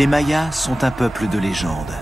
Les Mayas sont un peuple de légende.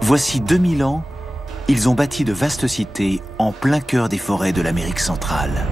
Voici 2000 ans, ils ont bâti de vastes cités en plein cœur des forêts de l'Amérique centrale.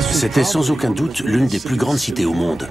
C'était sans aucun doute l'une des plus grandes cités au monde.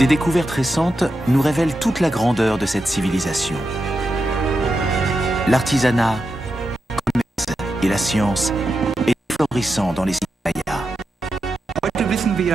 Des découvertes récentes nous révèlent toute la grandeur de cette civilisation. L'artisanat, le commerce et la science est florissant dans les cités mayas.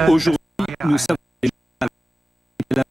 Aujourd'hui, nous savons la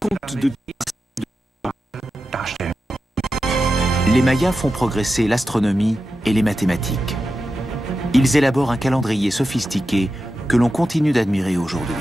compte de Les Mayas font progresser l'astronomie et les mathématiques. Ils élaborent un calendrier sophistiqué que l'on continue d'admirer aujourd'hui.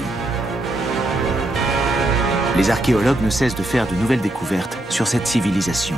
Les archéologues ne cessent de faire de nouvelles découvertes sur cette civilisation.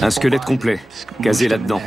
Un squelette complet, casé là-dedans.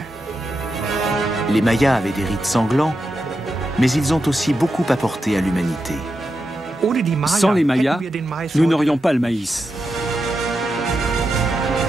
Les Mayas avaient des rites sanglants, mais ils ont aussi beaucoup apporté à l'humanité. Sans les Mayas, nous n'aurions pas le maïs.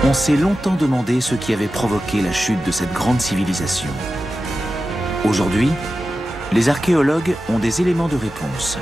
On s'est longtemps demandé ce qui avait provoqué la chute de cette grande civilisation. Aujourd'hui, les archéologues ont des éléments de réponse.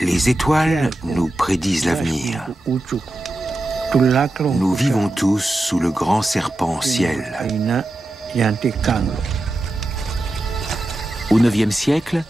Les étoiles nous prédisent l'avenir. Nous vivons tous sous le grand serpent ciel. Au IXe siècle,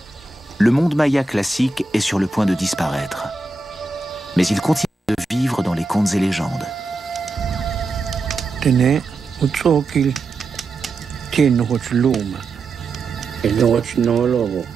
le monde maya classique est sur le point de disparaître. Mais il continue de vivre dans les contes et légendes.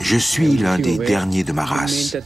Je suis l'un des derniers de ma race.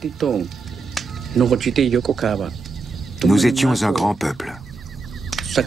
Nous étions un grand peuple. Je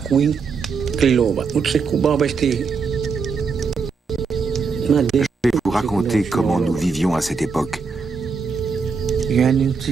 vais vous raconter comment nous vivions à cette époque,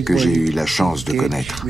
que j'ai eu la chance de connaître.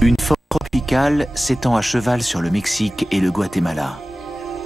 Une forêt tropicale s'étend à cheval sur le Mexique et le Guatemala.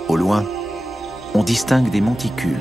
Au loin, on distingue des monticules.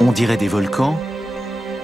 On dirait des volcans,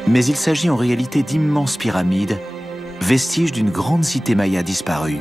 mais il s'agit en réalité d'immenses pyramides, vestiges d'une grande cité maya disparue,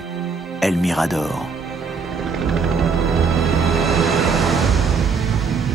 El Mirador.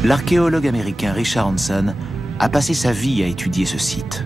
L'archéologue américain Richard Hanson a passé sa vie à étudier ce site.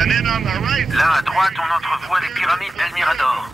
Là, à droite, on entrevoit les pyramides d'El Mirador.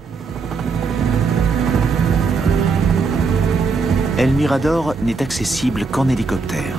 El Mirador n'est accessible qu'en hélicoptère.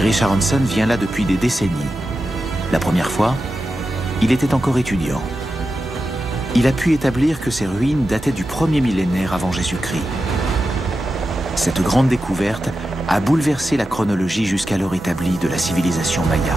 Richard Hanson vient là depuis des décennies. La première fois, il était encore étudiant. Il a pu établir que ces ruines dataient du premier millénaire avant Jésus-Christ. Cette grande découverte a bouleversé la chronologie jusqu'alors établie de la civilisation maya.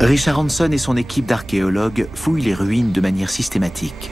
Richard Hanson et son équipe d'archéologues fouillent les ruines de manière systématique.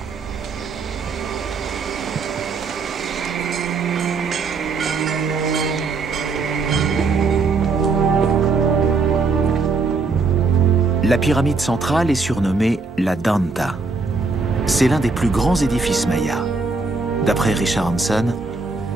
La pyramide centrale est surnommée la Danta. C'est l'un des plus grands édifices mayas. D'après Richard Hanson,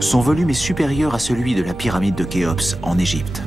son volume est supérieur à celui de la pyramide de Khéops en Égypte.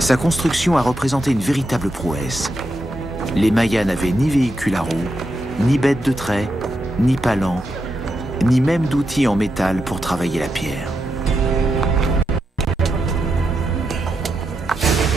Sa construction a représenté une véritable prouesse. Les Mayas n'avaient ni véhicule à roues, ni bête de trait, ni palan, ni même d'outils en métal pour travailler la pierre.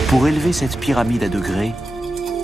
Pour élever cette pyramide à degrés,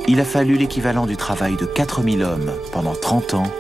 il a fallu l'équivalent du travail de 4000 hommes pendant 30 ans,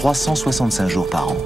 365 jours par an.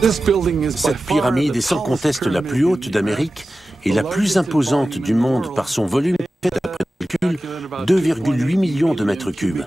Cette pyramide est sans conteste la plus haute d'Amérique et la plus imposante du monde par son volume, fait d'après calcul 2,8 millions de mètres cubes.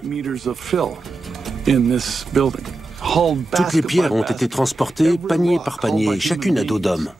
Toutes les pierres ont été transportées panier par panier, chacune à dos d'homme.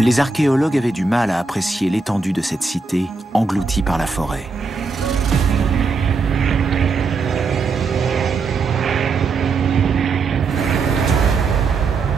Les archéologues avaient du mal à apprécier l'étendue de cette cité engloutie par la forêt.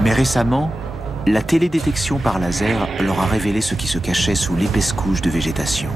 Mais récemment, la télédétection par laser leur a révélé ce qui se cachait sous l'épaisse couche de végétation.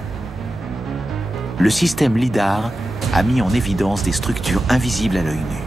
Le système LIDAR a mis en évidence des structures invisibles à l'œil nu.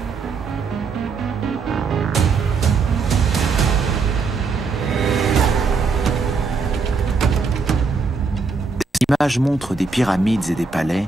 Ces images montrent des pyramides et des palais,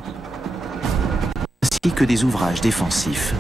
ainsi que des ouvrages défensifs,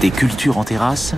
des cultures en terrasse,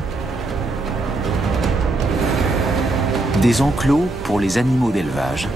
des enclos pour les animaux d'élevage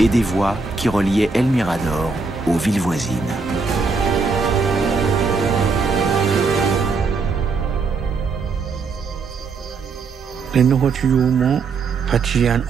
et des voies qui reliaient El Mirador aux villes voisines.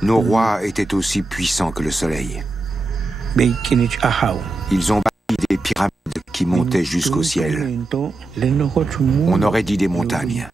Nos rois étaient aussi puissants que le soleil. Ils ont bâti des pyramides qui montaient jusqu'au ciel. On aurait dit des montagnes.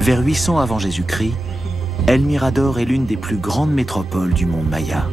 Vers 800 avant Jésus-Christ, El Mirador est l'une des plus grandes métropoles du monde maya.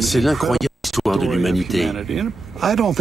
C'est l'incroyable histoire de l'humanité.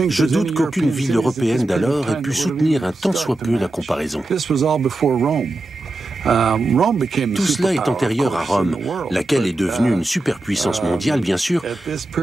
Je doute qu'aucune ville européenne d'alors ait pu soutenir un tant soit peu la comparaison. Tout cela est antérieur à Rome, laquelle est devenue une superpuissance mondiale, bien sûr,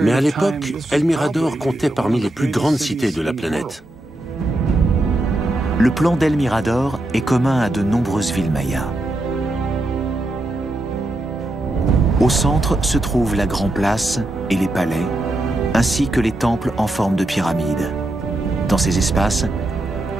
mais à l'époque, El Mirador comptait parmi les plus grandes cités de la planète. Le plan d'El Mirador est commun à de nombreuses villes mayas. Au centre se trouvent la Grand Place et les palais, ainsi que les temples en forme de pyramide. Dans ces espaces,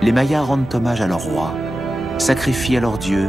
les Mayas rendent hommage à leur roi, sacrifient à leurs dieux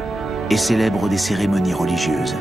et célèbrent des cérémonies religieuses.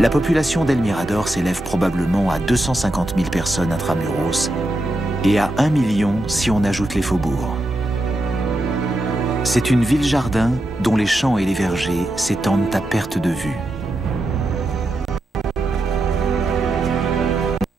La population d'El Mirador s'élève probablement à 250 000 personnes intramuros et à 1 million si on ajoute les faubourgs. C'est une ville-jardin dont les champs et les vergers s'étendent à perte de vue.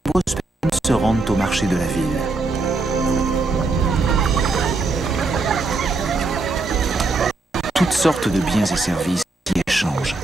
nombreuses personnes se rendent au marché de la ville. Toutes sortes de biens et services y échangent.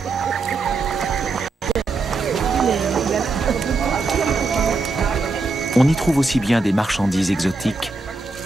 On y trouve aussi bien des marchandises exotiques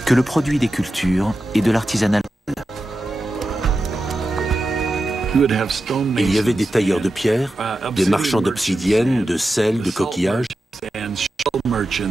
que le produit des cultures et de l'artisanat. Il y avait des tailleurs de pierre, des marchands d'obsidienne, de sel, de coquillages.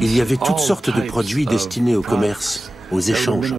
Il y avait toutes sortes de produits destinés au commerce, aux échanges.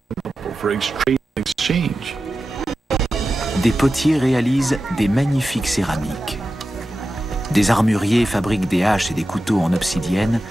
Des potiers réalisent des magnifiques céramiques. Des armuriers fabriquent des haches et des couteaux en obsidienne,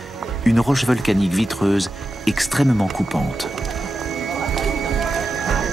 une roche volcanique vitreuse extrêmement coupante.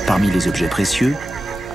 Parmi les objets précieux,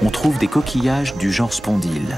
on trouve des coquillages du genre spondyle.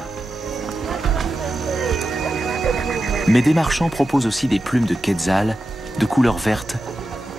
Mais des marchands proposent aussi des plumes de quetzal de couleur verte,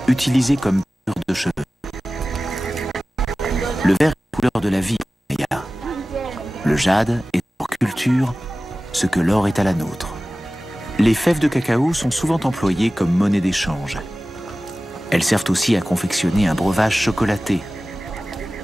utilisées comme couleur de cheveux. Le vert est la couleur de la vie. Le jade est pour culture ce que l'or est à la nôtre. Les fèves de cacao sont souvent employées comme monnaie d'échange. Elles servent aussi à confectionner un breuvage chocolaté.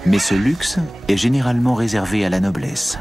Mais ce luxe est généralement réservé à la noblesse.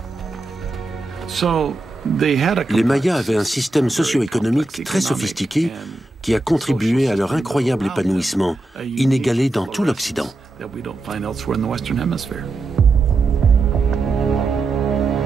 Les Mayas avaient un système socio-économique très sophistiqué qui a contribué à leur incroyable épanouissement, inégalé dans tout l'Occident.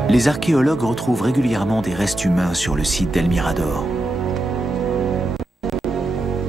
Les archéologues retrouvent régulièrement des restes humains sur le site d'El Mirador.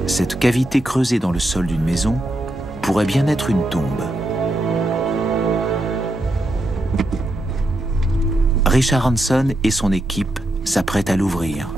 Cette cavité creusée dans le sol d'une maison pourrait bien être une tombe. Richard Hanson et son équipe s'apprêtent à l'ouvrir.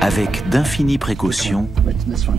Avec d'infinies précautions,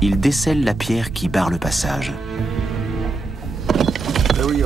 ils décèlent la pierre qui barre le passage.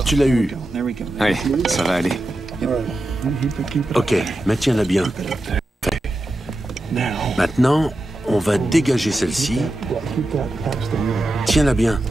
Tu l'as eu. Oui, ça va aller. Ok, maintiens-la bien. Maintenant, on va dégager celle-ci. Tiens-la bien.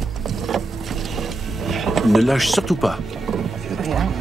Ne lâche surtout pas.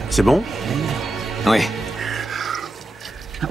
C'est bon? Oui.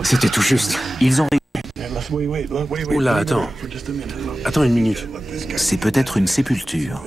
C'était tout juste. Ils ont Oula, attends. Attends une minute. C'est peut-être une sépulture.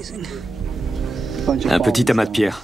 Un petit amas de pierre.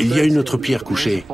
Il y a une autre pierre couchée.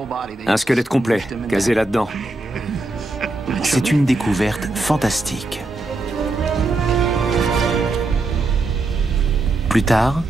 Un squelette complet, casé là-dedans. C'est une découverte fantastique. Plus tard,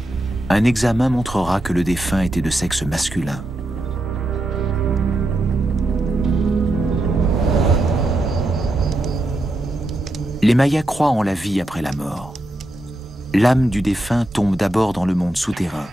un examen montrera que le défunt était de sexe masculin. Les Mayas croient en la vie après la mort. L'âme du défunt tombe d'abord dans le monde souterrain.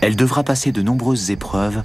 Elle devra passer de nombreuses épreuves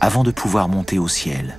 avant de pouvoir monter au ciel.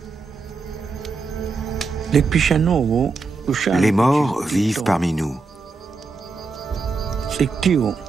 Les morts vivent parmi nous.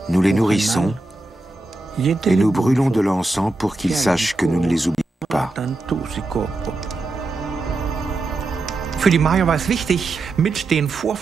Nous les nourrissons et nous brûlons de l'encens pour qu'ils sachent que nous ne les oublions pas.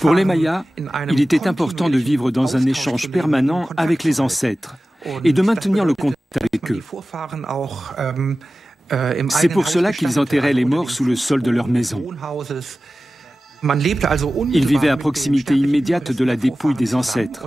Pour les Mayas, il était important de vivre dans un échange permanent avec les ancêtres et de maintenir le contact avec eux. C'est pour cela qu'ils enterraient les morts sous le sol de leur maison. Ils vivaient à proximité immédiate de la dépouille des ancêtres.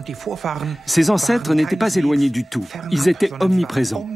Ces ancêtres n'étaient pas éloignés du tout, ils étaient omniprésents.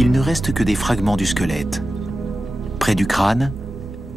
Il ne reste que des fragments du squelette. Près du crâne,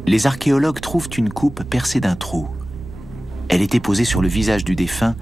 les archéologues trouvent une coupe percée d'un trou. Elle était posée sur le visage du défunt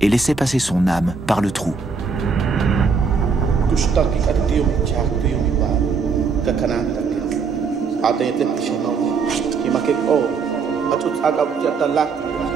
et laissait passer son âme par le trou.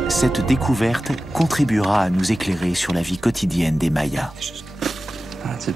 Cette découverte contribuera à nous éclairer sur la vie quotidienne des Mayas.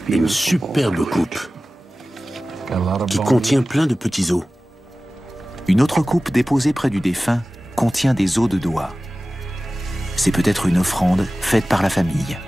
Une superbe coupe qui contient plein de petits os. Une autre coupe déposée près du défunt contient des os de doigts. C'est peut-être une offrande faite par la famille.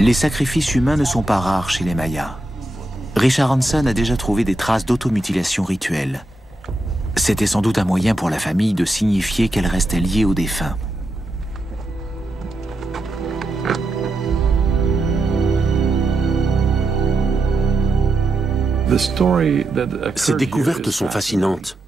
Les sacrifices humains ne sont pas rares chez les Mayas. Richard Hansen a déjà trouvé des traces d'automutilation rituelle. C'était sans doute un moyen pour la famille de signifier qu'elle restait liée au défunt. Ces découvertes sont fascinantes,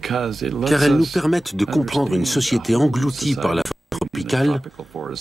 car elles nous permettent de comprendre une société engloutie par la forêt tropicale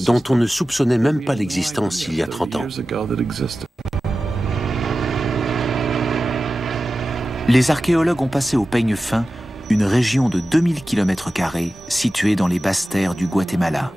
dont on ne soupçonnait même pas l'existence il y a 30 ans. Les archéologues ont passé au peigne fin une région de 2000 km située dans les basses terres du Guatemala.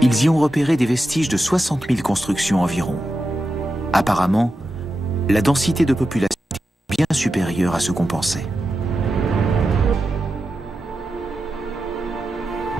Ils y ont repéré des vestiges de 60 000 constructions environ. Apparemment, la densité de population est bien supérieure à ce qu'on pensait.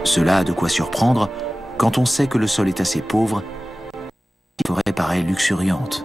Cela a de quoi surprendre quand on sait que le sol est assez pauvre et la forêt paraît luxuriante.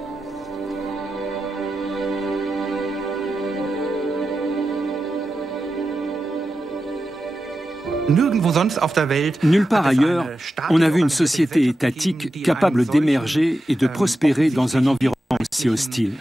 Nulle part ailleurs, on a vu une société étatique capable d'émerger et de prospérer dans un environnement si hostile.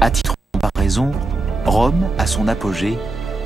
À titre de comparaison, Rome, à son apogée,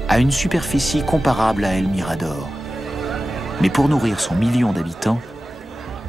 a une superficie comparable à El Mirador. Mais pour nourrir son million d'habitants,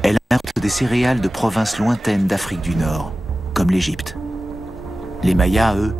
elle importe des céréales de provinces lointaines d'Afrique du Nord, comme l'Égypte. Les Mayas, eux,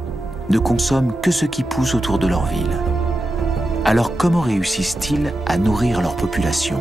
ne consomment que ce qui pousse autour de leur ville. Alors comment réussissent-ils à nourrir leur population?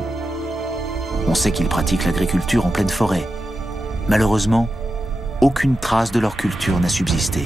On sait qu'ils pratiquent l'agriculture en pleine forêt. Malheureusement, aucune trace de leur culture n'a subsisté.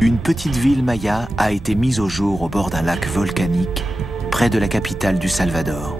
Une petite ville maya a été mise au jour au bord d'un lac volcanique, près de la capitale du Salvador.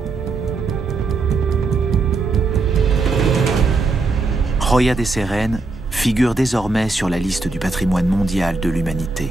Roya de Seren figure désormais sur la liste du patrimoine mondial de l'humanité.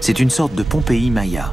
C'est une sorte de Pompéi maya.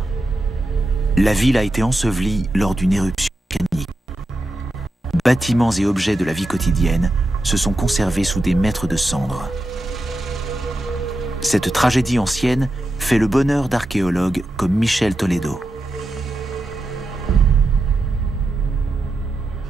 La ville a été ensevelie lors d'une éruption. Bâtiments et objets de la vie quotidienne se sont conservés sous des mètres de cendres. Cette tragédie ancienne fait le bonheur d'archéologues comme Michel Toledo.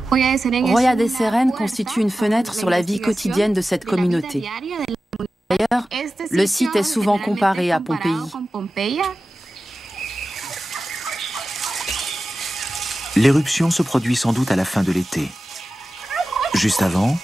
Roya des Seren constitue une fenêtre sur la vie quotidienne de cette communauté. D'ailleurs, le site est souvent comparé à Pompéi. L'éruption se produit sans doute à la fin de l'été. Juste avant,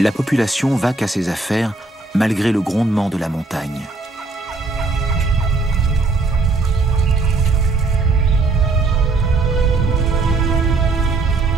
la population va qu'à ses affaires malgré le grondement de la montagne.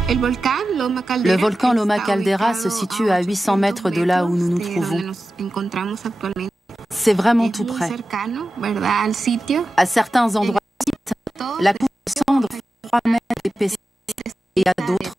Le volcan Loma Caldera se situe à 800 mètres de là où nous nous trouvons. C'est vraiment tout près. À certains endroits la couche de cendres fait 3 mètres d'épaisseur et à d'autres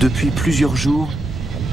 Depuis plusieurs jours,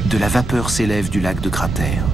de la vapeur s'élève du lac de cratère.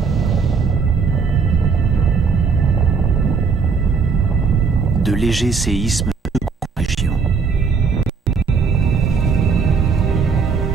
De légers séismes la région.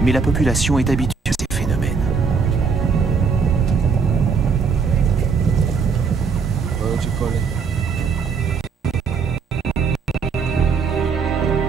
Mais la population est habituée à ces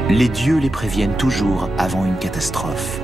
Les dieux les préviennent toujours avant une catastrophe.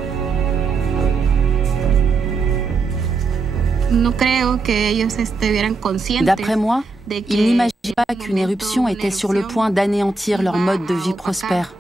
D'après moi, ils n'imaginaient pas qu'une éruption était sur le point d'anéantir leur mode de vie prospère.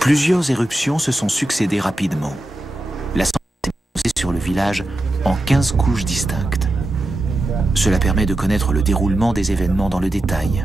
Plusieurs éruptions se sont succédées rapidement. La sur le village en 15 couches distinctes. Cela permet de connaître le déroulement des événements dans le détail.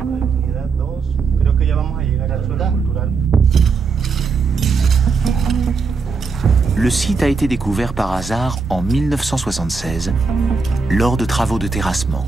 Le site a été découvert par hasard en 1976, lors de travaux de terrassement.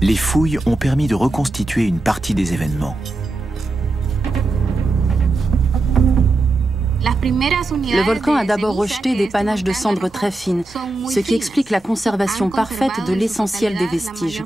Les fouilles ont permis de reconstituer une partie des événements. Le volcan a d'abord rejeté des panaches de cendres très fines, ce qui explique la conservation parfaite de l'essentiel des vestiges.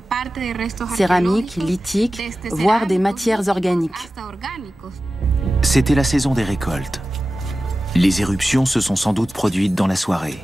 Céramique, lithique, voire des matières organiques. C'était la saison des récoltes. Les éruptions se sont sans doute produites dans la soirée.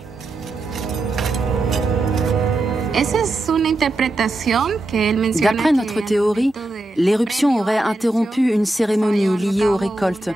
D'après notre théorie, l'éruption aurait interrompu une cérémonie liée aux récoltes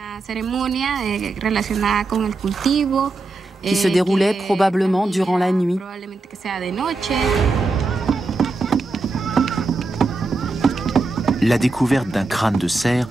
qui se déroulait probablement durant la nuit. La découverte d'un crâne de cerf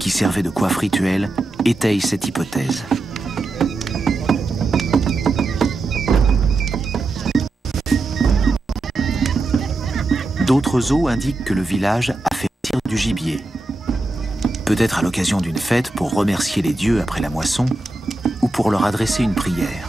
qui servait de coiffe rituelle étaye cette hypothèse. D'autres eaux indiquent que le village a fait du gibier. Peut-être à l'occasion d'une fête pour remercier les dieux après la moisson ou pour leur adresser une prière.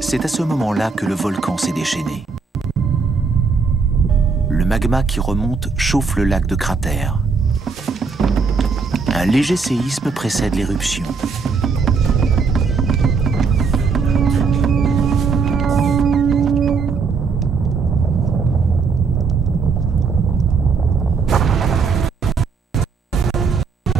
C'est à ce moment-là que le volcan s'est déchaîné. Le magma qui remonte chauffe le lac de cratère. Un léger séisme précède l'éruption.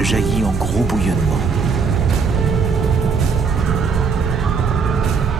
Jaillit en gros bouillonnement.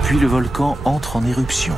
Puis le volcan entre en éruption.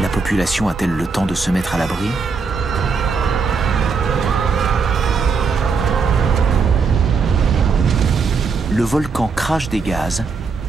La population a-t-elle le temps de se mettre à l'abri? Le volcan crache des gaz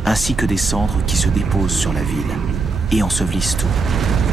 ainsi que des cendres qui se déposent sur la ville et ensevelissent tout.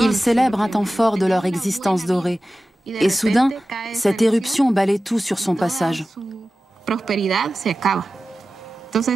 Ils célèbrent un temps fort de leur existence dorée. Et soudain, cette éruption balaie tout sur son passage.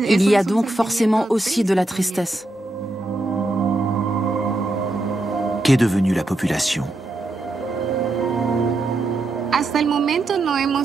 Il y a donc forcément aussi de la tristesse. Qu'est devenue la population?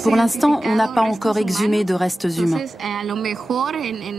Pour l'instant, on n'a pas encore exhumé de restes humains.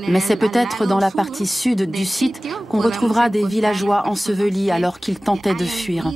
Mais c'est peut-être dans la partie sud du site qu'on retrouvera des villageois ensevelis alors qu'ils tentaient de fuir.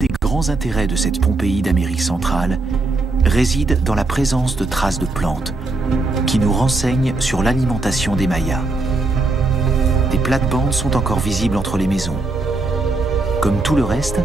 des grands intérêts de cette Pompéi d'Amérique centrale réside dans la présence de traces de plantes qui nous renseignent sur l'alimentation des Mayas. Des plates-bandes sont encore visibles entre les maisons. Comme tout le reste,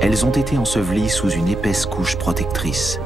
elles ont été ensevelies sous une épaisse couche protectrice.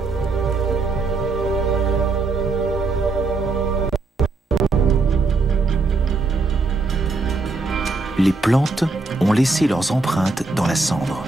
Les plantes ont laissé leurs empreintes dans la cendre.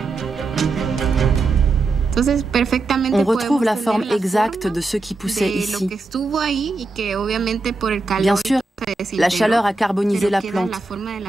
On retrouve la forme exacte de ce qui poussait ici. Bien sûr, la chaleur a carbonisé la plante,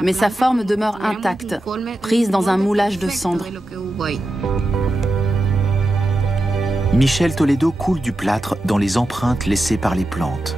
mais sa forme demeure intacte, prise dans un moulage de cendres. Michel Toledo coule du plâtre dans les empreintes laissées par les plantes.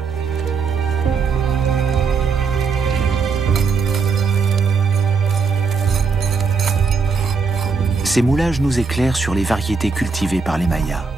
Ces moulages nous éclairent sur les variétés cultivées par les Mayas.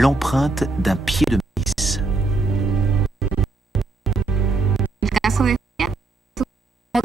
L'empreinte d'un pied de maïs.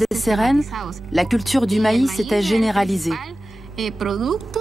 des Sérènes, la culture du maïs était généralisée.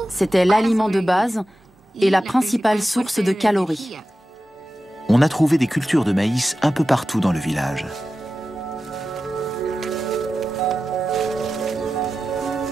C'était l'aliment de base et la principale source de calories on a trouvé des cultures de maïs un peu partout dans le village.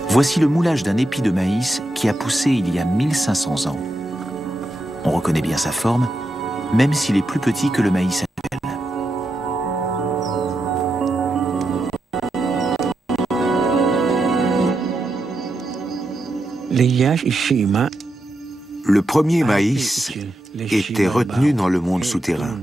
Voici le moulage d'un épi de maïs qui a poussé il y a 1500 ans. On reconnaît bien sa forme, même s'il est plus petit que le maïs actuel. Le premier maïs était retenu dans le monde souterrain.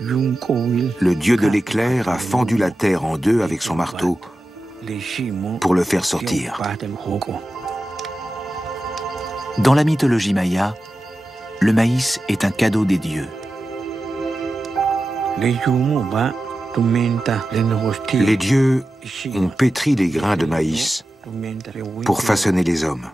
Le dieu de l'éclair a fendu la terre en deux avec son marteau pour le faire sortir. Dans la mythologie maya, le maïs est un cadeau des dieux. Les dieux ont pétri les grains de maïs pour façonner les hommes.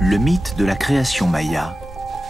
Le mythe de la création maya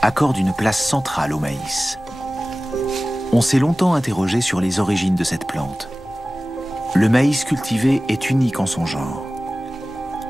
accorde une place centrale au maïs. On s'est longtemps interrogé sur les origines de cette plante. Le maïs cultivé est unique en son genre.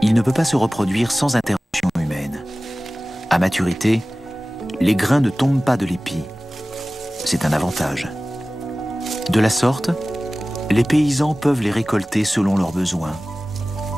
Il ne peut pas se reproduire sans intervention humaine. À maturité, les grains ne tombent pas de l'épi. C'est un avantage. De la sorte, les paysans peuvent les récolter selon leurs besoins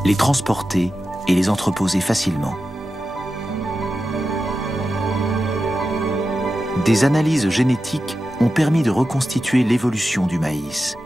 les transporter et les entreposer facilement. Des analyses génétiques ont permis de reconstituer l'évolution du maïs.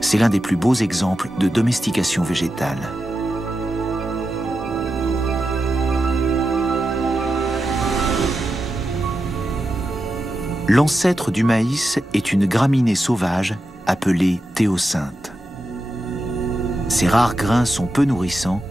C'est l'un des plus beaux exemples de domestication végétale. L'ancêtre du maïs est une graminée sauvage appelée théocinthe. Ces rares grains sont peu nourrissants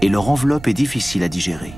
et leur enveloppe est difficile à digérer.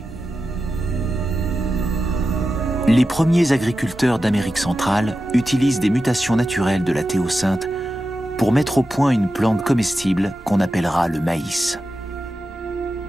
Les premiers agriculteurs d'Amérique centrale utilisent des mutations naturelles de la théocinthe pour mettre au point une plante comestible qu'on appellera le maïs.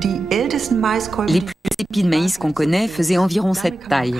Les plus épis de maïs qu'on connaît faisaient environ cette taille.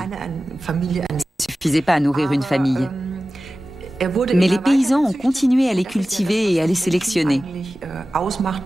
Suffisait pas à nourrir une famille. Mais les paysans ont continué à les cultiver et à les sélectionner.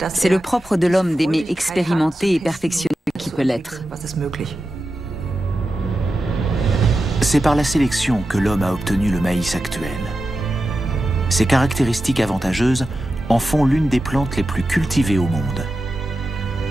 C'est le propre de l'homme d'aimer expérimenter et perfectionner qui peut l'être. C'est par la sélection que l'homme a obtenu le maïs actuel. Ces caractéristiques avantageuses en font l'une des plantes les plus cultivées au monde.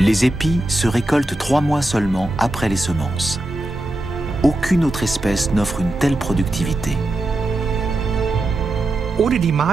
Les épis se récoltent trois mois seulement après les semences. Aucune autre espèce n'offre une telle productivité.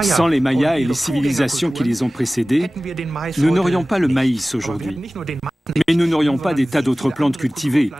Sans les Mayas et les civilisations qui les ont précédés, nous n'aurions pas le maïs aujourd'hui. Mais nous n'aurions pas des tas d'autres plantes cultivées,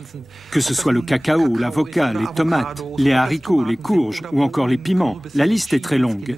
que ce soit le cacao, l'avocat, les tomates, les haricots, les courges ou encore les piments. La liste est très longue.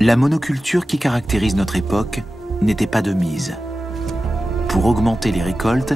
La monoculture qui caractérise notre époque n'était pas de mise. Pour augmenter les récoltes,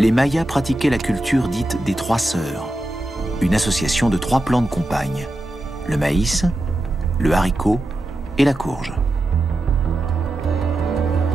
les Mayas pratiquaient la culture dite des trois sœurs, une association de trois plantes compagnes, le maïs, le haricot et la courge.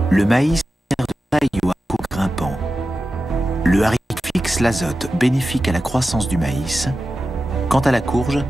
Le maïs sert de taille au haricot grimpant. Le haricot fixe l'azote bénéfique à la croissance du maïs. Quant à la courge,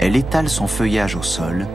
elle étale son feuillage au sol,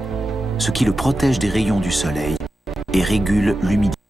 ce qui le protège des rayons du soleil et régule l'humidité.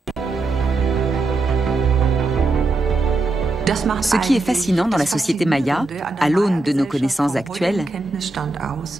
Ce qui est fascinant dans la société maya, à l'aune de nos connaissances actuelles,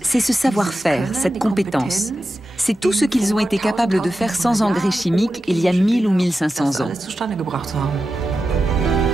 c'est ce savoir-faire, cette compétence. C'est tout ce qu'ils ont été capables de faire sans engrais chimiques il y a 1000 ou 1500 ans.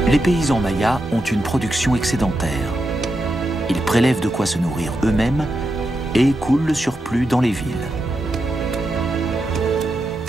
Les paysans mayas ont une production excédentaire. Ils prélèvent de quoi se nourrir eux-mêmes et écoulent le surplus dans les villes.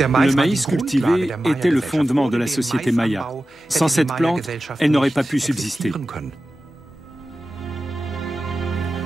Le maïs cultivé était le fondement de la société maya. Sans cette plante, elle n'aurait pas pu subsister.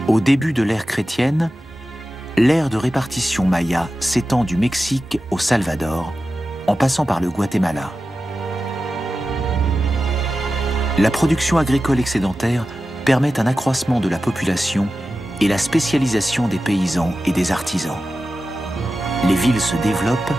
Au début de l'ère chrétienne, l'ère de répartition maya s'étend du Mexique au Salvador, en passant par le Guatemala. La production agricole excédentaire permet un accroissement de la population et la spécialisation des paysans et des artisans. Les villes se développent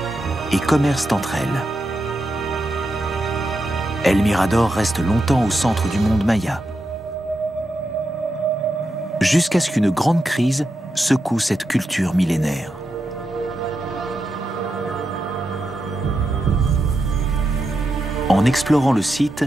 et commercent entre elles. El Mirador reste longtemps au centre du monde maya. Jusqu'à ce qu'une grande crise secoue cette culture millénaire. En explorant le site,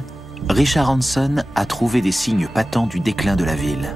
Richard Hanson a trouvé des signes patents du déclin de la ville.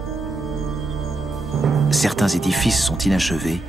Certains édifices sont inachevés,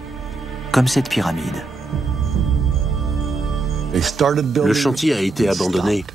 comme cette pyramide. Le chantier a été abandonné.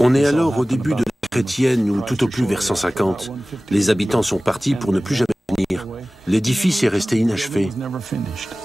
On est alors au début de la chrétienne ou tout au plus vers 150. Les habitants sont partis pour ne plus jamais venir. L'édifice est resté inachevé.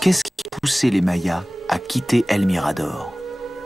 Qu'est-ce qui poussait les Mayas à quitter El Mirador?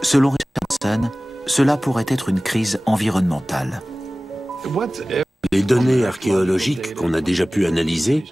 Selon Richardson, cela pourrait être une crise environnementale. Les données archéologiques qu'on a déjà pu analyser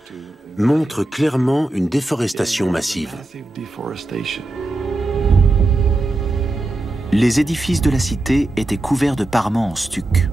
montrent clairement une déforestation massive. Les édifices de la cité étaient couverts de parements en stuc.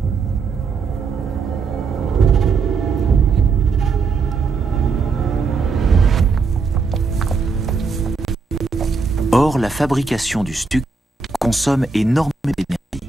Or, la fabrication du stuc consomme énormément d'énergie.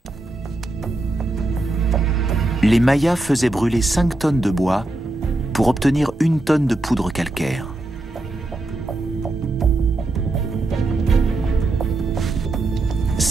Les Mayas faisaient brûler 5 tonnes de bois pour obtenir une tonne de poudre calcaire.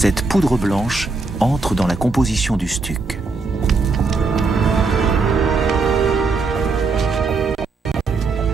Cette poudre blanche entre dans la composition du stuc.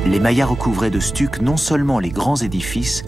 Les Mayas recouvraient de stuc non seulement les grands édifices,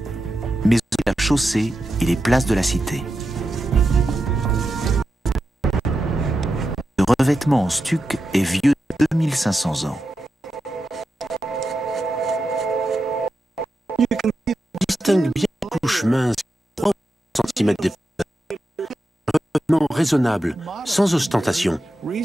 mais aussi la chaussée et les places de la cité. Le revêtement en stuc est vieux de 2500 ans. Distingue bien couche mince, 3 cm raisonnable, sans ostentation. Mais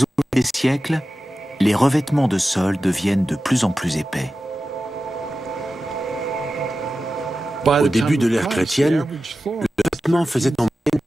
au cours des siècles, les revêtements de sol deviennent de plus en plus épais. Au début de l'ère chrétienne, le vêtement faisait en moyenne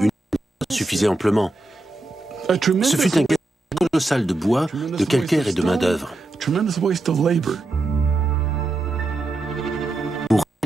une suffisait amplement. Ce fut un gain colossal de bois, de calcaire et de main-d'œuvre.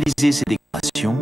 Réaliser ces décorations,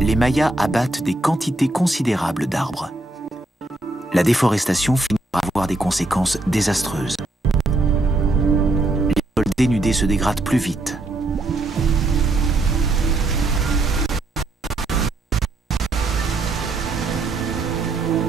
les Mayas abattent des quantités considérables d'arbres. La déforestation finit par avoir des conséquences désastreuses. Les sols dénudés se dégradent plus vite.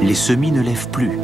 Les semis ne lèvent plus.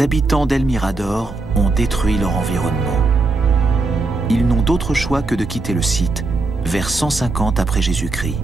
Habitants d'El Mirador ont détruit leur environnement. Ils n'ont d'autre choix que de quitter le site vers 150 après Jésus-Christ.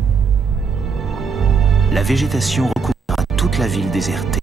La végétation recouvrira toute la ville désertée.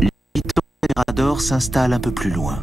Les habitants s'installent un peu plus loin.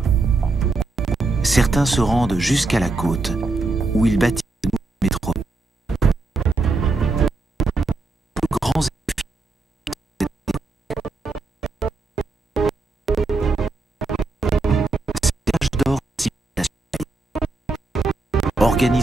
Certains se rendent jusqu'à la côte, où ils bâtissent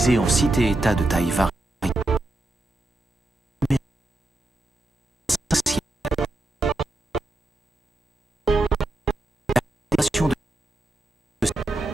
en cité-état de taille variée.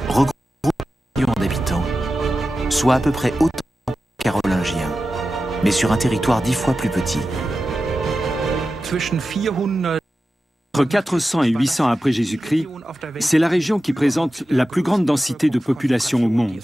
regroupe millions d'habitants, soit à peu près autant carolingien, mais sur un territoire dix fois plus petit. Entre 400 et 800 après Jésus-Christ, c'est la région qui présente la plus grande densité de population au monde.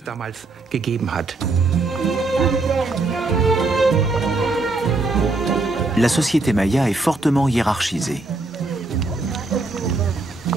La société maya est fortement hiérarchisée.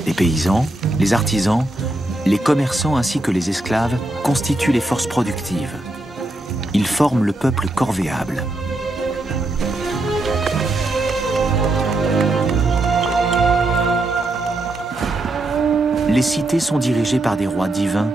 Les paysans, les artisans, les commerçants ainsi que les esclaves constituent les forces productives. Ils forment le peuple corvéable. Les cités sont dirigées par des rois divins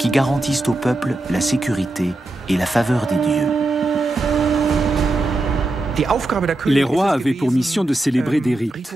qui garantissent au peuple la sécurité et la faveur des dieux. Les rois avaient pour mission de célébrer des rites.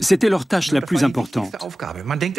C'était leur tâche la plus importante.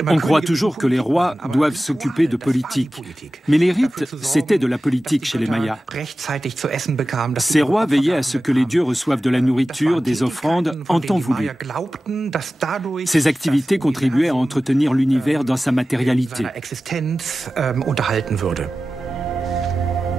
On croit toujours que les rois doivent s'occuper de politique. Mais les rites, c'était de la politique chez les Mayas. Ces rois veillaient à ce que les dieux reçoivent de la nourriture, des offrandes en temps voulu. Ces activités contribuaient à entretenir l'univers dans sa matérialité.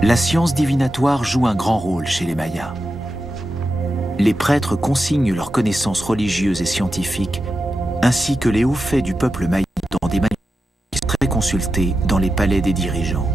La science divinatoire joue un grand rôle chez les Mayas les prêtres consignent leurs connaissances religieuses et scientifiques, ainsi que les hauts faits du peuple maya dans des manuscrits très consultés dans les palais des dirigeants.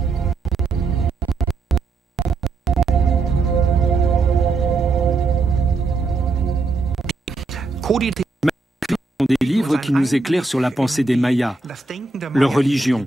Qui nous éclairent sur la pensée des Mayas, leur religion,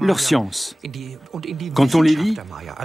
leur science. Quand on les lit,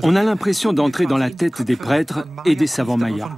on a l'impression d'entrer dans la tête des prêtres et des savants mayas.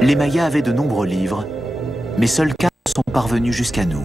Les Mayas avaient de nombreux livres, mais seuls quatre sont parvenus jusqu'à nous.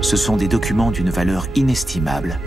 Ce sont des documents d'une valeur inestimable,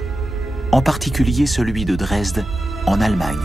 en particulier celui de Dresde, en Allemagne.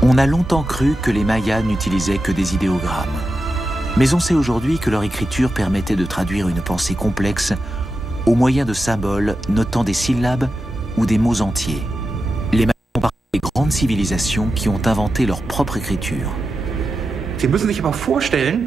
On a longtemps cru que les Mayas n'utilisaient que des idéogrammes. Mais on sait aujourd'hui que leur écriture permettait de traduire une pensée complexe au moyen de symboles notant des syllabes ou des mots entiers. Les Mayas sont parmi les grandes civilisations qui ont inventé leur propre écriture.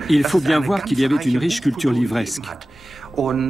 Il faut bien voir qu'il y avait une riche culture livresque.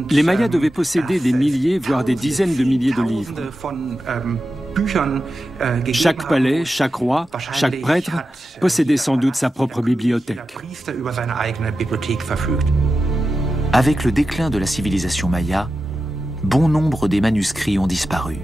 Les Mayas devaient posséder des milliers, voire des dizaines de milliers de livres. Chaque palais, chaque roi, chaque prêtre possédait sans doute sa propre bibliothèque. Avec le déclin de la civilisation maya, bon nombre des manuscrits ont disparu.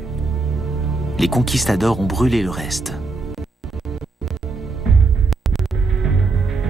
Les conquistadors ont brûlé le reste.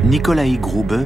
Nikolai Grube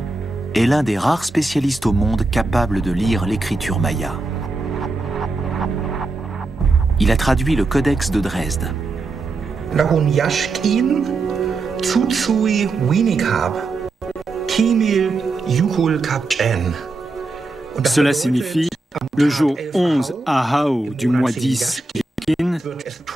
est l'un des rares spécialistes au monde capables de lire l'écriture maya. Il a traduit le Codex de Dresde. Cela signifie le jour 11 à Hao du mois 10,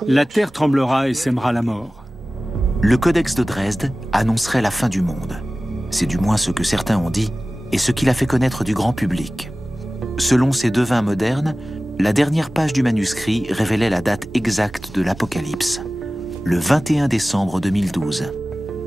la terre tremblera et sèmera la mort. Le Codex de Dresde annoncerait la fin du monde. C'est du moins ce que certains ont dit et ce qu'il a fait connaître du grand public. Selon ces devins modernes, la dernière page du manuscrit révélait la date exacte de l'Apocalypse, le 21 décembre 2012.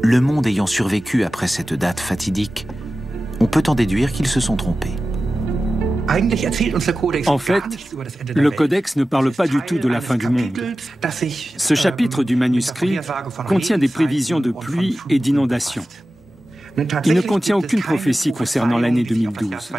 Le monde ayant survécu après cette date fatidique, on peut en déduire qu'ils se sont trompés. En fait, le codex ne parle pas du tout de la fin du monde. Ce chapitre du manuscrit contient des prévisions de pluie et d'inondation. Il ne contient aucune prophétie concernant l'année 2012.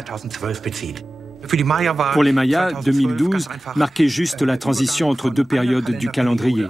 Pour les Mayas, 2012 marquait juste la transition entre deux périodes du calendrier.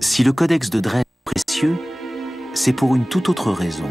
Si le codex de Dresde est précieux, c'est pour une toute autre raison.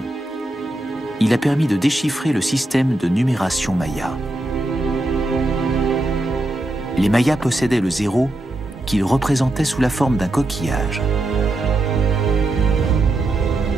Il a permis de déchiffrer le système de numération maya. Les Mayas possédaient le zéro qu'ils représentaient sous la forme d'un coquillage.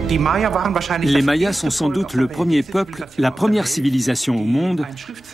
Les Mayas sont sans doute le premier peuple, la première civilisation au monde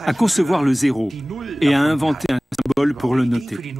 à concevoir le zéro et à inventer un symbole pour le noter.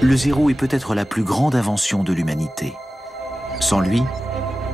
Le zéro est peut-être la plus grande invention de l'humanité. Sans lui,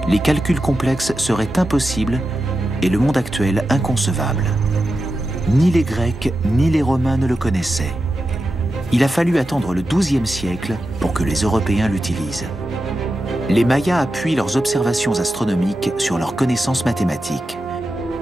les calculs complexes seraient impossibles et le monde actuel inconcevable. Ni les Grecs ni les Romains ne le connaissaient. Il a fallu attendre le XIIe siècle pour que les Européens l'utilisent les Mayas appuient leurs observations astronomiques sur leurs connaissances mathématiques.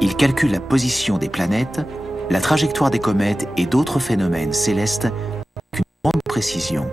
Ils calculent la position des planètes, la trajectoire des comètes et d'autres phénomènes célestes avec une grande précision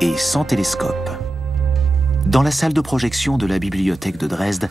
et sans télescope. Dans la salle de projection de la bibliothèque de Dresde,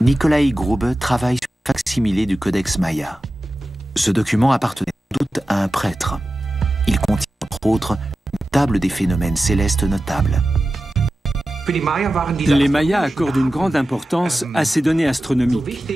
Nikolai Grube travaille sur le facsimilé du Codex Maya. Ce document appartenait sans doute à un prêtre. Il contient entre autres une table des phénomènes célestes notables. Les Mayas accordent une grande importance à ces données astronomiques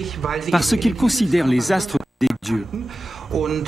parce qu'ils considèrent les astres des dieux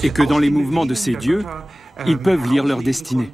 et que dans les mouvements de ces dieux, ils peuvent lire leur destinée.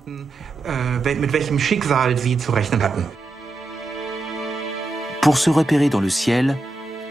Pour se repérer dans le ciel,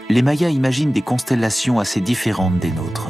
les Mayas imaginent des constellations assez différentes des nôtres.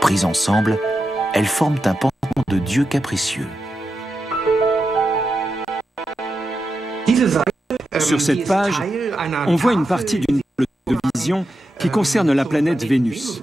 Prises ensemble, elles forment un panthéon de dieux capricieux. Sur cette page, on voit une partie d'une de vision qui concerne la planète Vénus.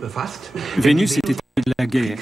Vénus était de la guerre.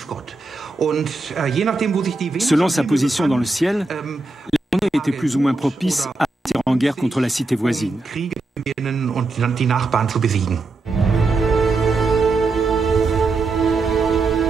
Selon sa position dans le ciel, les journées étaient plus ou moins propices à partir en guerre contre la cité voisine.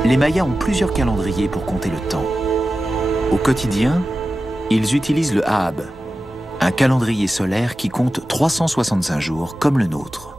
Les Mayas ont plusieurs calendriers pour compter le temps. Au quotidien, ils utilisent le Ahab, un calendrier solaire qui compte 365 jours comme le nôtre.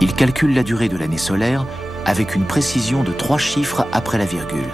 Ils calculent la durée de l'année solaire avec une précision de trois chiffres après la virgule.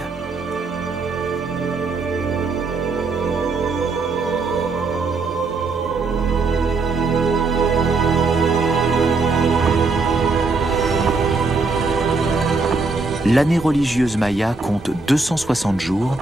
L'année religieuse maya compte 260 jours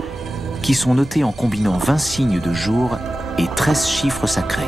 qui sont notés en combinant 20 signes de jour et 13 chiffres sacrés.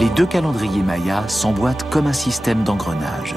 Les deux calendriers mayas s'emboîtent comme un système d'engrenage.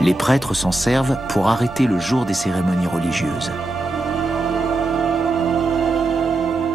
Les prêtres s'en servent pour arrêter le jour des cérémonies religieuses.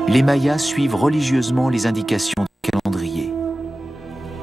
Les mayas suivent religieusement les indications du calendrier.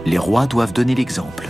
Les rois doivent donner l'exemple.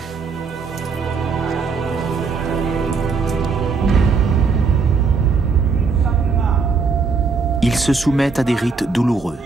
Ils se soumettent à des rites douloureux.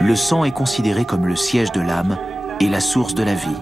Le sang est considéré comme le siège de l'âme et la source de la vie.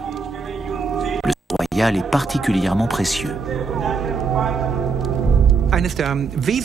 Le sang royal est particulièrement précieux.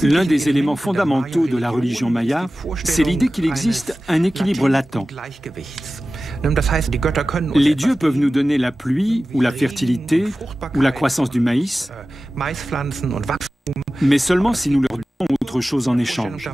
L'un des éléments fondamentaux de la religion maya, c'est l'idée qu'il existe un équilibre latent. Les dieux peuvent nous donner la pluie ou la fertilité ou la croissance du maïs, mais seulement si nous leur donnons autre chose en échange.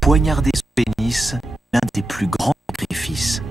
Poignarder son pénis, l'un des plus grands sacrifices.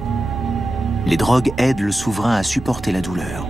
Les drogues aident le souverain à supporter la douleur.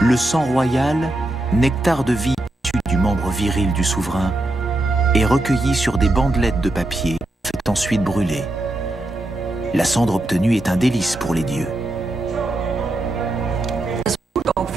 Le sang royal, nectar de vie du membre viril du souverain, est recueilli sur des bandelettes de papier, fait ensuite brûler. La cendre obtenue est un délice pour les dieux.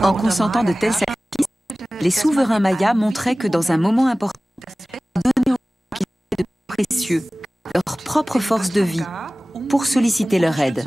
En consentant de tels sacrifices, les souverains mayas montraient que dans un moment important, donnaient aux qui de précieux leur propre force de vie pour solliciter leur aide.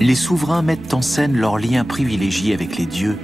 Les souverains mettent en scène leur lien privilégié avec les dieux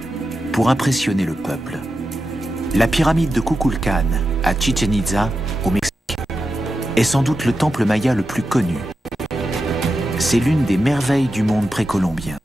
pour impressionner le peuple. La pyramide de Kukulkan à Chichen Itza, au Mexique, est sans doute le temple maya le plus connu. C'est l'une des merveilles du monde précolombien.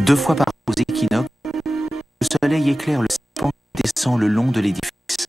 Deux fois par aux équinoxes, le soleil éclaire le serpent qui descend le long de l'édifice.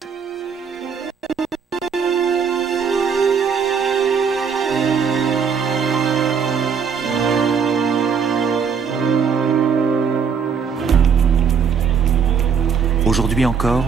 Aujourd'hui encore,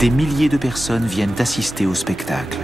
des milliers de personnes viennent assister au spectacle.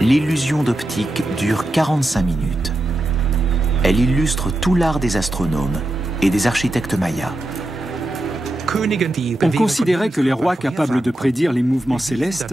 L'illusion d'optique dure 45 minutes. Elle illustre tout l'art des astronomes et des architectes mayas. On considérait que les rois capables de prédire les mouvements célestes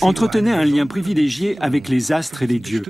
entretenaient un lien privilégié avec les astres et les dieux.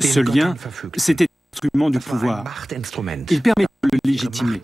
Ce lien, c'était l'instrument du pouvoir. Il permettait de le légitimer.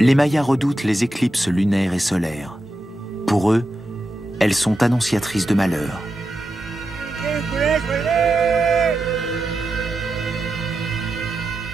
Les Mayas redoutent les éclipses lunaires et solaires. Pour eux, elles sont annonciatrices de malheur.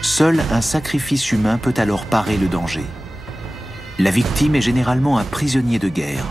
Seul un sacrifice humain peut alors parer le danger. La victime est généralement un prisonnier de guerre.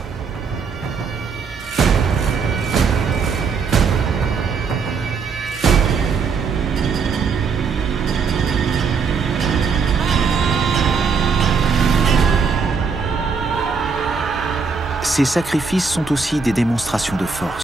Ces sacrifices sont aussi des démonstrations de force.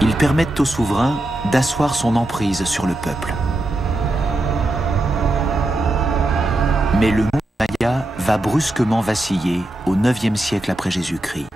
Ils permettent au souverain d'asseoir son emprise sur le peuple. Mais le monde maya va brusquement vaciller au IXe siècle après Jésus-Christ.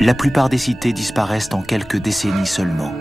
La plupart des cités disparaissent en quelques décennies seulement.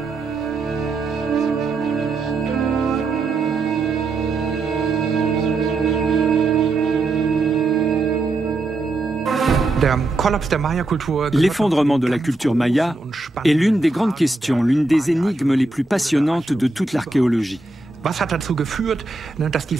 L'effondrement de la culture maya est l'une des grandes questions, l'une des énigmes les plus passionnantes de toute l'archéologie.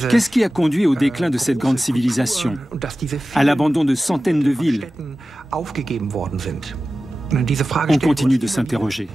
Qu'est-ce qui a conduit au déclin de cette grande civilisation, à l'abandon de centaines de villes. On continue de s'interroger.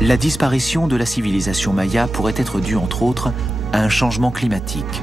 La disparition de la civilisation maya pourrait être due, entre autres, à un changement climatique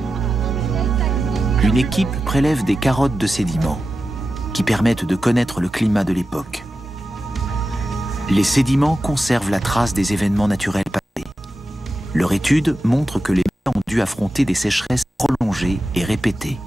une équipe prélève des carottes de sédiments qui permettent de connaître le climat de l'époque. Les sédiments conservent la trace des événements naturels passés. Leur étude montre que les mers ont dû affronter des sécheresses prolongées et répétées.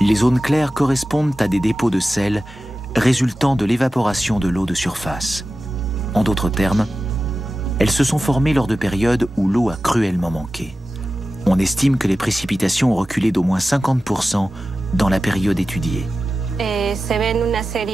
Les zones claires correspondent à des dépôts de sel résultant de l'évaporation de l'eau de surface. En d'autres termes, elles se sont formées lors de périodes où l'eau a cruellement manqué. On estime que les précipitations ont reculé d'au moins 50% dans la période étudiée.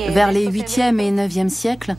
Vers les 8e et 9e siècles,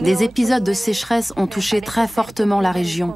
des épisodes de sécheresse ont touché très fortement la région,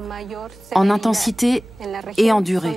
en intensité et en durée.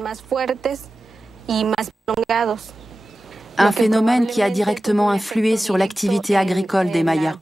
Un phénomène qui a directement influé sur l'activité agricole des Mayas.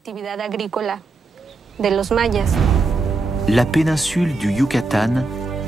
La péninsule du Yucatan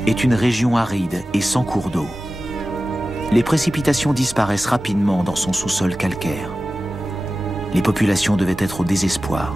est une région aride et sans cours d'eau. Les précipitations disparaissent rapidement dans son sous-sol calcaire. Les populations devaient être au désespoir.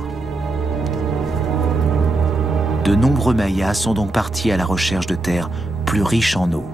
De nombreux Mayas sont donc partis à la recherche de terres plus riches en eau.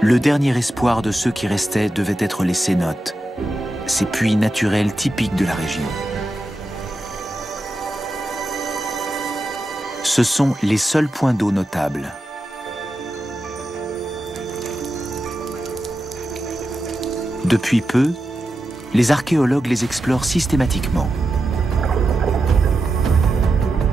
Le dernier espoir de ceux qui restaient devait être les cénotes, ces puits naturels typiques de la région. Ce sont les seuls points d'eau notables. Depuis peu, les archéologues les explorent systématiquement.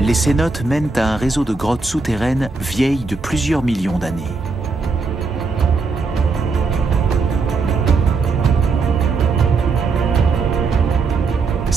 Les cénotes mènent à un réseau de grottes souterraines vieilles de plusieurs millions d'années.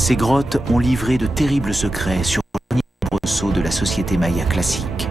Ces grottes ont livré de terribles secrets sur le dernier de la société maya classique.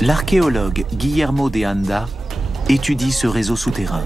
L'archéologue Guillermo de Anda étudie ce réseau souterrain.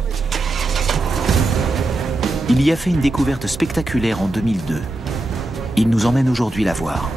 Il y a fait une découverte spectaculaire en 2002. Il nous emmène aujourd'hui la voir.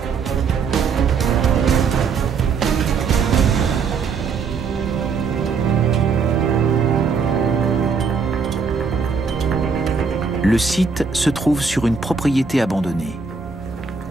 Le site se trouve sur une propriété abandonnée.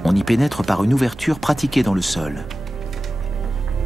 On y pénètre par une ouverture pratiquée dans le sol.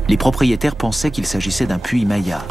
Les propriétaires pensaient qu'il s'agissait d'un puits maya.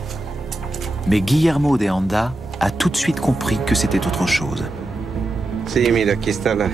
Mais Guillermo de Anda a tout de suite compris que c'était autre chose.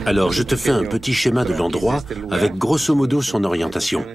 Alors, je te fais un petit schéma de l'endroit avec grosso modo son orientation.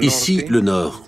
Ici, le nord.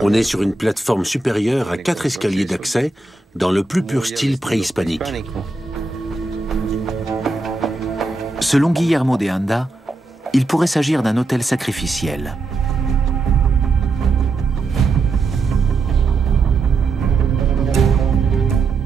On est sur une plateforme supérieure à quatre escaliers d'accès dans le plus pur style préhispanique. Selon Guillermo de Anda, il pourrait s'agir d'un hôtel sacrificiel.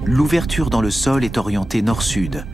L'ouverture dans le sol est orientée nord-sud,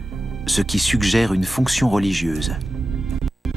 ce qui suggère une fonction religieuse.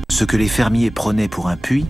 Ce que les fermiers prenaient pour un puits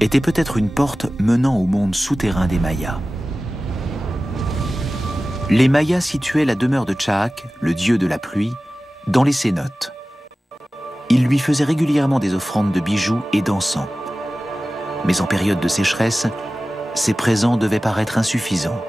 était peut-être une porte menant au monde souterrain des Mayas. Les Mayas situaient la demeure de Chaak, le dieu de la pluie, dans les cénotes. Ils lui faisaient régulièrement des offrandes de bijoux et d'encens. Mais en période de sécheresse, ces présents devaient paraître insuffisants.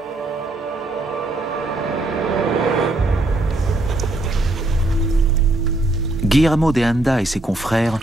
Guillermo de Anda et ses confrères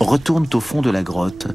retournent au fond de la grotte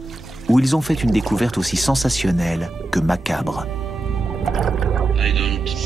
où ils ont fait une découverte aussi sensationnelle que macabre.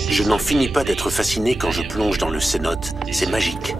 Je n'en finis pas d'être fasciné quand je plonge dans le cénote. C'est magique.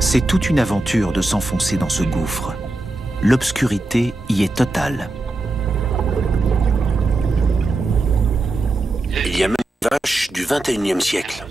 C'est toute une aventure de s'enfoncer dans ce gouffre. L'obscurité y est totale. Il y a même une vache du 21e siècle.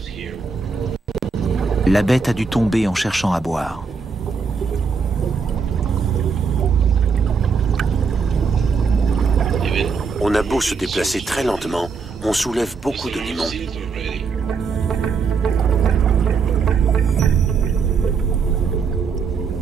La bête a dû tomber en cherchant à boire. On a beau se déplacer très lentement, on soulève beaucoup de limons.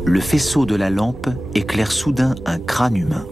Le faisceau de la lampe éclaire soudain un crâne humain.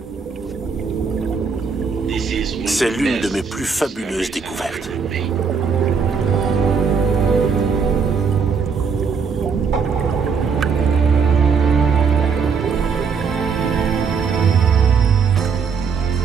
C'est l'une de mes plus fabuleuses découvertes.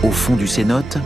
Au fond du cénote,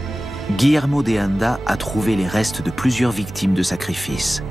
Guillermo de Anda a trouvé les restes de plusieurs victimes de sacrifices.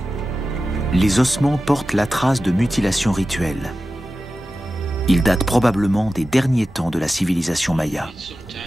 Les ossements portent la trace de mutilations rituelles. Ils datent probablement des derniers temps de la civilisation maya.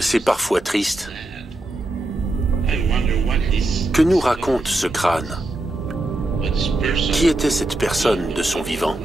C'est parfois triste. Que nous raconte ce crâne Qui était cette personne de son vivant?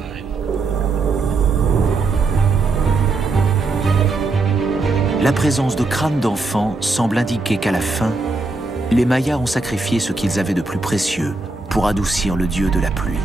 La présence de crânes d'enfants semble indiquer qu'à la fin, les Mayas ont sacrifié ce qu'ils avaient de plus précieux pour adoucir le dieu de la pluie.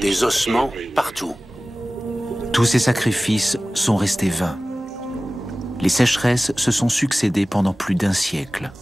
Des ossements partout. Tous ces sacrifices sont restés vains. Les sécheresses se sont succédées pendant plus d'un siècle.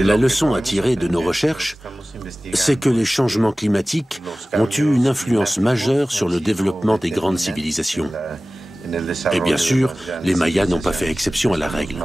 La leçon à tirer de nos recherches, c'est que les changements climatiques ont eu une influence majeure sur le développement des grandes civilisations. Et bien sûr, les Mayas n'ont pas fait exception à la règle.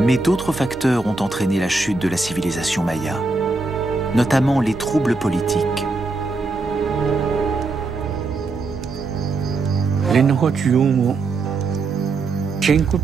Mais d'autres facteurs ont entraîné la chute de la civilisation maya, notamment les troubles politiques.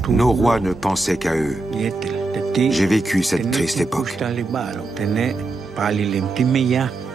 Nos rois ne pensaient qu'à eux. J'ai vécu cette triste époque.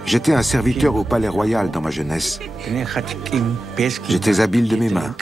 J'étais un serviteur au palais royal dans ma jeunesse. J'étais habile de mes mains.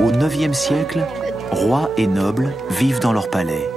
Au IXe siècle, rois et nobles vivent dans leur palais,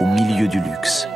au milieu du luxe.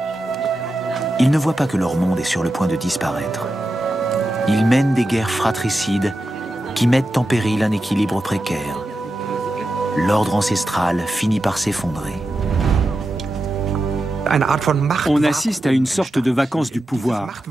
Ils ne voient pas que leur monde est sur le point de disparaître. Ils mènent des guerres fratricides qui mettent en péril un équilibre précaire. L'ordre ancestral finit par s'effondrer. On assiste à une sorte de vacances du pouvoir.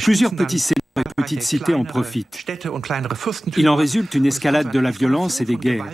Plusieurs petits seigneurs et petites cités en profitent. Il en résulte une escalade de la violence et des guerres.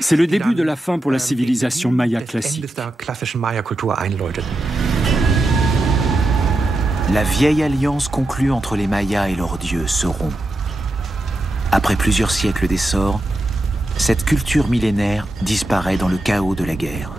C'est le début de la fin pour la civilisation maya classique. La vieille alliance conclue entre les Mayas et leurs dieux se rompt. Après plusieurs siècles d'essor, cette culture millénaire disparaît dans le chaos de la guerre.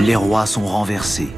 Les rois sont renversés.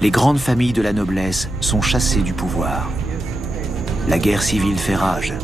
Les grandes familles de la noblesse sont chassées du pouvoir. La guerre civile fait rage.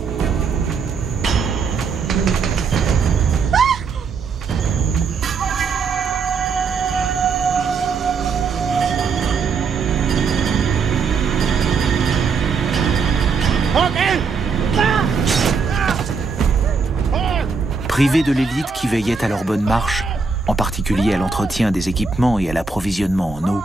Privés de l'élite qui veillait à leur bonne marche, en particulier à l'entretien des équipements et à l'approvisionnement en eau,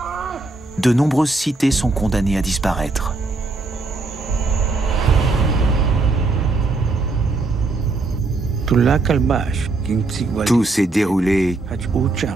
de nombreuses cités sont condamnées à disparaître. Tout s'est déroulé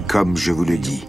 comme je vous le dis.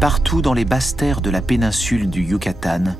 Partout dans les basses terres de la péninsule du Yucatan,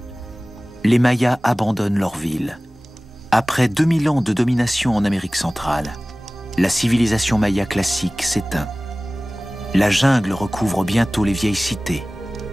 les Mayas abandonnent leur ville. Après 2000 ans de domination en Amérique centrale, la civilisation maya classique s'éteint. La jungle recouvre bientôt les vieilles cités.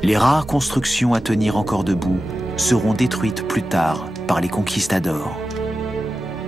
Les rares constructions à tenir encore debout seront détruites plus tard par les conquistadors.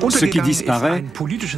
Ce qui disparaît,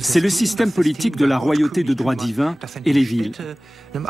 c'est le système politique de la royauté de droit divin et les villes.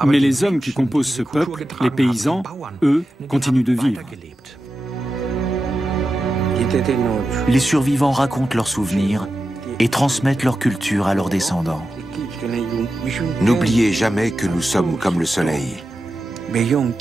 Mais les hommes qui composent ce peuple, les paysans, eux, continuent de vivre. Les survivants racontent leurs souvenirs et transmettent leur culture à leurs descendants. N'oubliez jamais que nous sommes comme le soleil.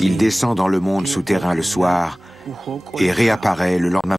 Il descend dans le monde souterrain le soir et réapparaît le lendemain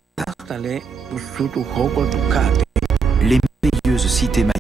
Les merveilleuses cités mayas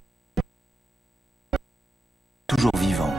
toujours vivants.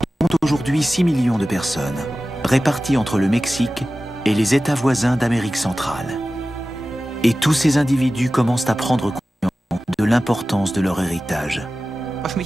Ils comptent aujourd'hui 6 millions de personnes, réparties entre le Mexique et les États voisins d'Amérique centrale. Et tous ces individus commencent à prendre conscience de l'importance de leur héritage.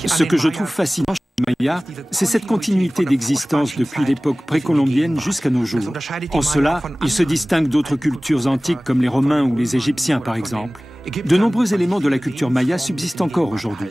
Ce que je trouve fascinant chez les Mayas, c'est cette continuité d'existence depuis l'époque précolombienne jusqu'à nos jours. En cela, ils se distinguent d'autres cultures antiques comme les Romains ou les Égyptiens par exemple. De nombreux éléments de la culture maya subsistent encore aujourd'hui.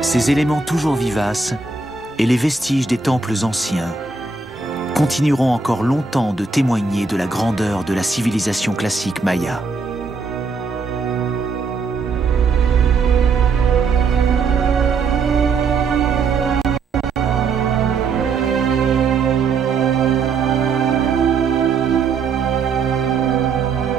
Ces éléments toujours vivaces et les vestiges des temples anciens continueront encore longtemps de témoigner de la grandeur de la civilisation classique maya.